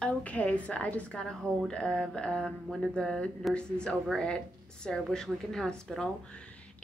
Okay, so I just got a hold of um, one of the nurses over at Sarah Bush Lincoln Hospital,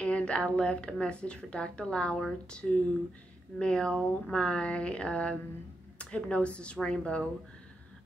and I left a message for Dr. Lauer to mail my um, Hypnosis Rainbow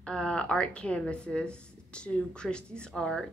uh, art canvases to Christie's Art,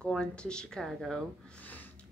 going to Chicago.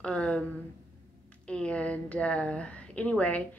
Um, and uh, anyway,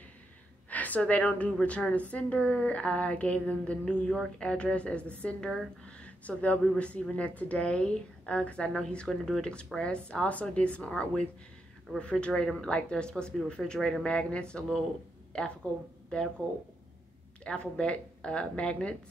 so they don't do return to sender. I gave them the New York address as the sender. So they'll be receiving that today because uh, I know he's going to do it express. I also did some art with a refrigerator, like they're supposed to be refrigerator magnets, a little alphabetical alphabet uh, magnets.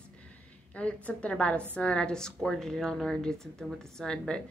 I did something about a sun. I just squirted it on there and did something with the sun. But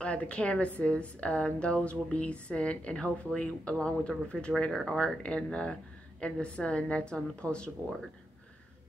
uh, the canvases, um, those will be sent, and hopefully along with the refrigerator art and the and the sun that's on the poster board.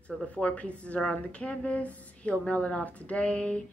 So the four pieces are on the canvas. He'll mail it off today,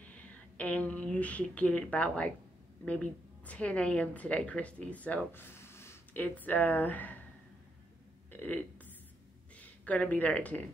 and you should get it by like maybe 10 a.m. today, Christy. So it's uh it's gonna be there at 10.